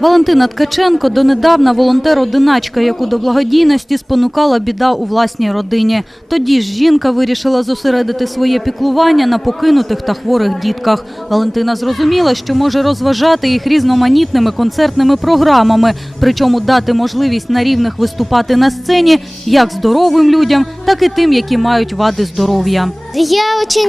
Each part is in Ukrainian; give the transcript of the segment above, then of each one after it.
Валентина Ткаченко донедавна волонтер-одиначка, яку до благодійності спонукала біда у власній родині. Тоді ж жінка вирішила зосередити своє піклування на покинутих та хворих дітках. Валентина зрозуміла, що може розважати їх різноманітними концертними програмами, причому дати можливість на рівних виступати на сцені як здоровим людям, так і тим, які мають вади здоров'я. Я очень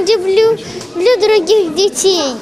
люблю, люблю других детей.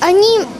Они а,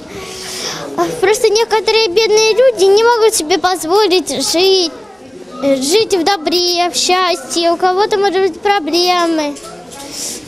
просто некоторые бедные люди не могут себе позволить жить, жить в добре, в счастье. У кого-то может быть проблемы.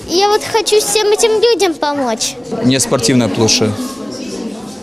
И я вот хочу всем этим людям помочь. Не спортивная площадь.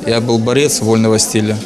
Я был борец вольного стиля.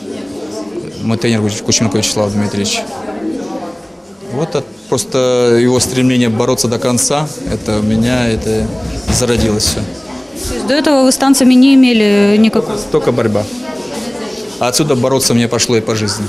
Мой тренер Кученко Вячеслав Дмитриевич. Вот от- просто его стремление бороться до конца, это у меня это зародилось все. До этого вы с танцами не имели никакого Только борьба. А отсюда бороться мне пошло и по жизни.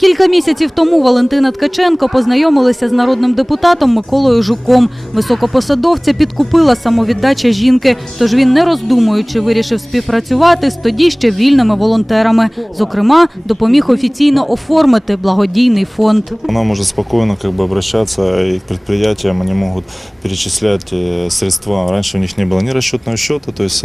Кілька місяців тому Валентина Ткаченко познайомилася з народним депутатом Миколою Жуком. Високопосадовця підкупила самовіддача жінки, тож він, не роздумуючи, вирішив співпрацювати з тоді ще вільними волонтерами. Зокрема, допоміг офіційно оформити благодійний фонд. Она может спокойно как бы обращаться и к предприятиям, они могут перечислять э, средства. Раньше у них не было ни расчетного счета, то есть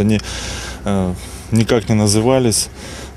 они э, никак не назывались.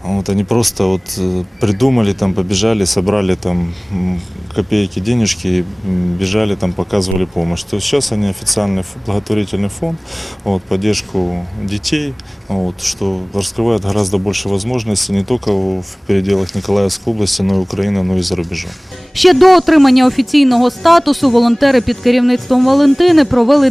Вот они просто вот э, придумали, там побежали, собрали там м, копейки, денежки, и, м, бежали там, показывали помощь. То есть сейчас они официальный ф- благотворительный фонд, вот, поддержку детей, вот, что раскрывает гораздо больше возможностей не только в пределах Николаевской области, но и Украины, но и за рубежом. Ще до отримання офіційного статусу волонтери під керівництвом Валентини провели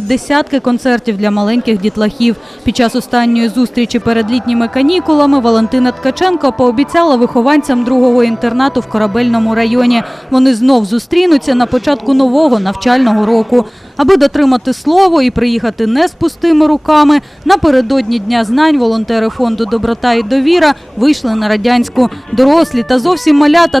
десятки концертів для маленьких дітлахів. Під час останньої зустрічі перед літніми канікулами Валентина Ткаченко пообіцяла вихованцям другого інтернату в корабельному районі. Вони знов зустрінуться на початку нового навчального року. Аби дотримати слово і приїхати не з пустими руками, напередодні Дня знань волонтери фонду Доброта і довіра вийшли на радянську. Дорослі та зовсім малята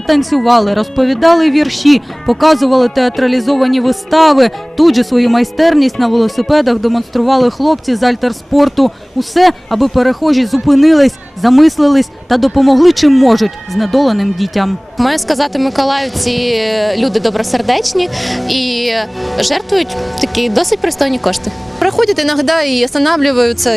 танцювали, розповідали вірші, показували театралізовані вистави. Тут же свою майстерність на велосипедах демонстрували хлопці з альтерспорту. Усе, аби перехожі зупинились, замислились та допомогли чим можуть знедоленим дітям. Маю сказати, миколаївці люди добросердечні і жертвують такі досить пристойні кошти. Проходят иногда и останавливаются,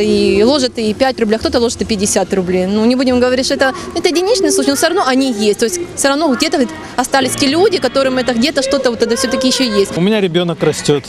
и ложат и 5 рублей, а кто-то ложит и 50 рублей. Ну, не будем говорить, что это, это единичный случай, но все равно они есть. То есть все равно где-то остались те люди, которым это где-то что-то вот это все-таки еще есть. У меня ребенок растет,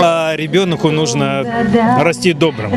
а ребенку нужно расти добрым.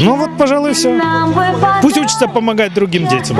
Ну вот, пожалуй, все. Пусть учится помогать другим детям.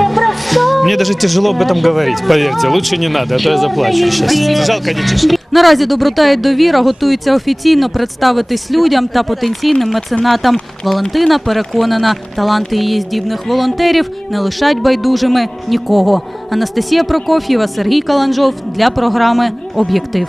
Мне даже тяжело об этом говорить, поверьте. Лучше не надо, а то я заплачу сейчас. Жалко детишек. Наразі доброта і довіра готуються офіційно представитись людям та потенційним меценатам. Валентина переконана, таланти її здібних волонтерів не лишать байдужими нікого. Анастасія Прокоф'єва, Сергій Каланжов для програми Об'єктив.